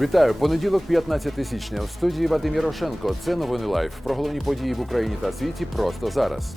Вітаю! Понеділок, 15 січня. У студії Вадим Ярошенко. Це новини лайф. Про головні події в Україні та світі просто зараз.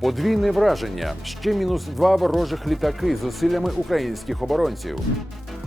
Подвійне враження. Ще мінус два ворожих літаки з усиллями українських оборонців.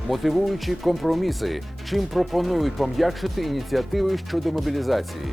Мотивуючі компроміси. Чим пропонують пом'якшити ініціативи щодо мобілізації.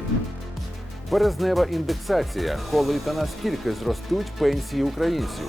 Березнева індексація, коли та наскільки зростуть пенсії українців.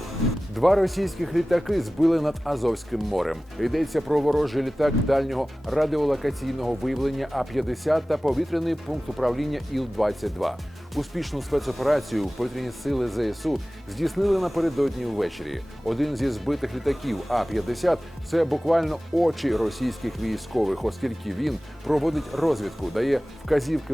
Два російських літаки збили над Азовським морем. Йдеться про ворожий літак дальнього радіолокаційного виявлення А-50 та повітряний пункт управління Іл-22. Успішну спецоперацію повітряні сили ЗСУ здійснили напередодні ввечері. Один зі збитих літаків А-50 – це буквально очі російських військових, оскільки він проводить розвідку, дає вказівки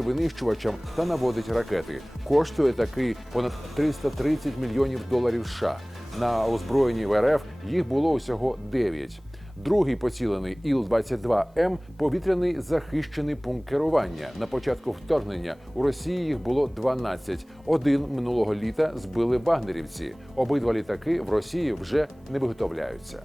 винищувачам та наводить ракети. Коштує такий понад 330 мільйонів доларів США. На озброєнні в РФ їх було усього 9. Другий поцілений Іл-22М – повітряний захищений пункт керування. На початку вторгнення у Росії їх було 12. Один минулого літа збили вагнерівці. Обидва літаки в Росії вже не виготовляються.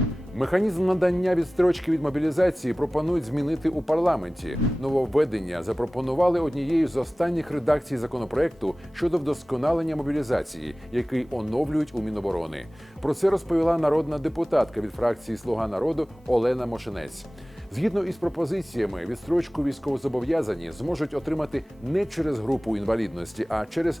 Механізм надання відстрочки від мобілізації пропонують змінити у парламенті. Нововведення запропонували однією з останніх редакцій законопроекту щодо вдосконалення мобілізації, який оновлюють у Міноборони. Про це розповіла народна депутатка від фракції Слуга народу Олена Мошенець. Згідно із пропозиціями, відстрочку військовозобов'язані зможуть отримати не через групу інвалідності, а через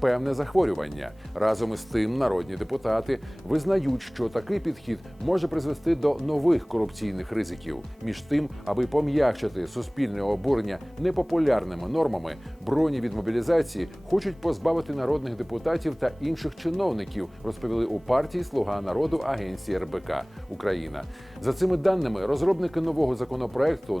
певне захворювання. Разом із тим, народні депутати визнають, що такий підхід може призвести до нових корупційних ризиків. Між тим, аби пом'якшити суспільне обурення непопулярними нормами, броні від мобілізації хочуть позбавити народних депутатів та інших чиновників, розповіли у партії Слуга народу агенції РБК Україна. За цими даними, розробники нового законопроекту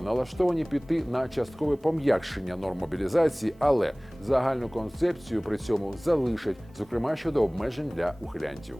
налаштовані піти на часткове пом'якшення норм мобілізації, але загальну концепцію при цьому залишать, зокрема щодо обмежень для ухилянтів.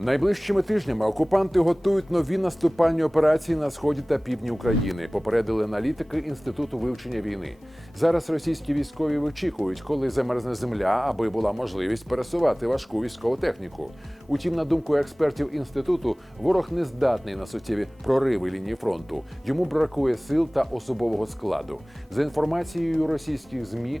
Найближчими тижнями окупанти готують нові наступальні операції на сході та півдні України. Попередили аналітики інституту вивчення війни. Зараз російські військові вичікують, коли замерзне земля, аби була можливість пересувати важку військову техніку. Утім, на думку експертів інституту, ворог не здатний на суттєві прориви лінії фронту. Йому бракує сил та особового складу. За інформацією російських змі,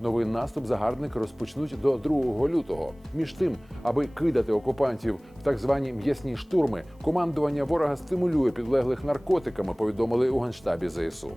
новий наступ загарбники розпочнуть до 2 лютого. Між тим, аби кидати окупантів в так звані м'ясні штурми, командування ворога стимулює підлеглих наркотиками. Повідомили у генштабі ЗСУ.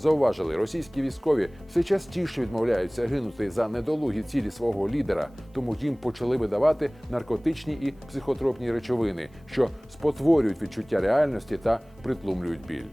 Зауважили, російські військові все частіше відмовляються гинути за недолугі цілі свого лідера, тому їм почали видавати наркотичні і психотропні речовини, що спотворюють відчуття реальності та притлумлюють біль.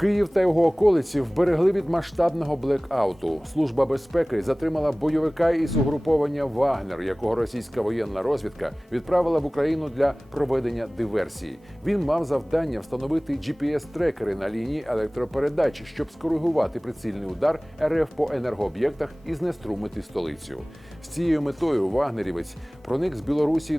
Київ та його околиці вберегли від масштабного блекауту. Служба безпеки затримала бойовика із угруповання Вагнер, якого російська воєнна розвідка відправила в Україну для проведення диверсії. Він мав завдання встановити GPS-трекери на лінії електропередач, щоб скоригувати прицільний удар РФ по енергооб'єктах і знеструмити столицю. З цією метою вагнерівець проник з Білорусі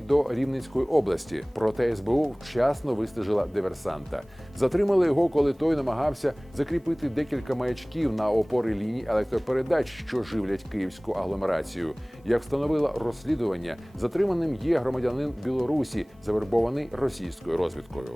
до Рівненської області. Проте СБУ вчасно вистежила диверсанта. Затримали його, коли той намагався закріпити декілька маячків на опори ліній електропередач, що живлять київську агломерацію. Як встановило розслідування, затриманим є громадянин Білорусі, завербований російською розвідкою.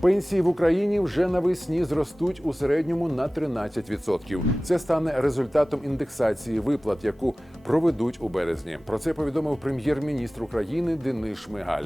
Пенсії в Україні вже навесні зростуть у середньому на 13%. Це стане результатом індексації виплат, яку проведуть у березні. Про це повідомив прем'єр-міністр України Денис Шмигаль.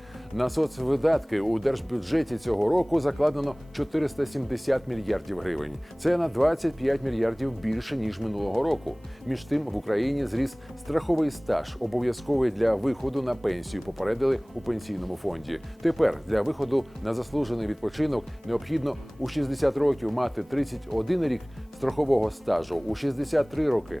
На соцвидатки у держбюджеті цього року закладено 470 мільярдів гривень. Це на 25 мільярдів більше ніж минулого року. Між тим в Україні зріс страховий стаж, обов'язковий для виходу на пенсію. Попередили у пенсійному фонді. Тепер для виходу на заслужений відпочинок необхідно у 60 років мати 31 рік страхового стажу, у 63 роки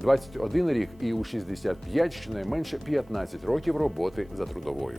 21 рік і у 65 щонайменше 15 років роботи за трудовою.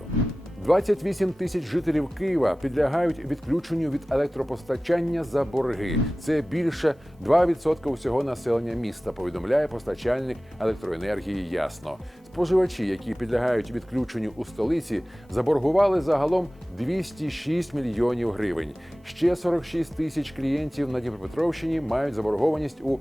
28 тисяч жителів Києва підлягають відключенню від електропостачання за борги. Це більше 2% усього населення міста. Повідомляє постачальник електроенергії. Ясно. Споживачі, які підлягають відключенню у столиці, заборгували загалом 206 мільйонів гривень. Ще 46 тисяч клієнтів на Дніпропетровщині мають заборгованість у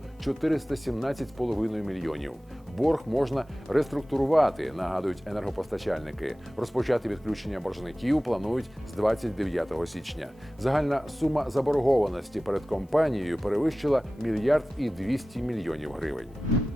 417,5 мільйонів. Борг можна реструктурувати, нагадують енергопостачальники. Розпочати відключення боржників планують з 29 січня. Загальна сума заборгованості перед компанією перевищила мільярд і 200 мільйонів гривень.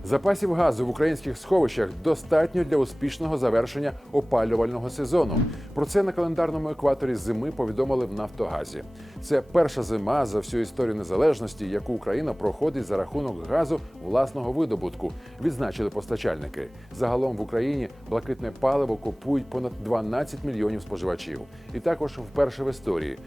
Запасів газу в українських сховищах достатньо для успішного завершення опалювального сезону. Про це на календарному екваторі зими повідомили в Нафтогазі. Це перша зима за всю історію незалежності, яку Україна проходить за рахунок газу власного видобутку. Відзначили постачальники. Загалом в Україні блакитне паливо купують понад 12 мільйонів споживачів. І також вперше в історії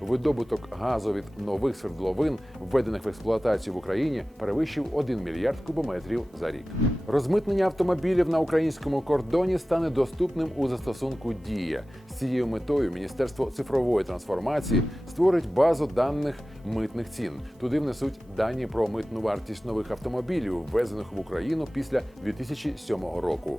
видобуток газу від нових свердловин, введених в експлуатацію в Україні, перевищив 1 мільярд кубометрів за рік. Розмитнення автомобілів на українському кордоні стане доступним у застосунку Дія. Цією метою Міністерство цифрової трансформації створить базу даних митних цін. Туди внесуть дані про митну вартість нових автомобілів, ввезених в Україну після 2007 року.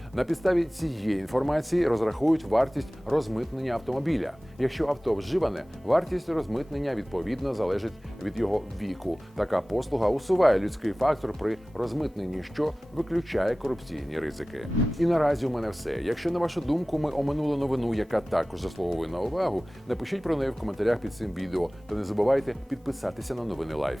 На підставі цієї інформації розрахують вартість розмитнення автомобіля. Якщо авто вживане, вартість розмитнення відповідно залежить від його віку. Така послуга усуває людський фактор при розмитненні, що виключає корупційні ризики. І наразі у мене все. Якщо на вашу думку ми оминули новину, яка також заслуговує на увагу, напишіть про неї в коментарях під цим відео. Та не забувайте підписатися на новини Лайф.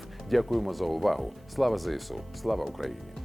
Дякуємо за увагу. Слава ЗСУ! Слава Україні!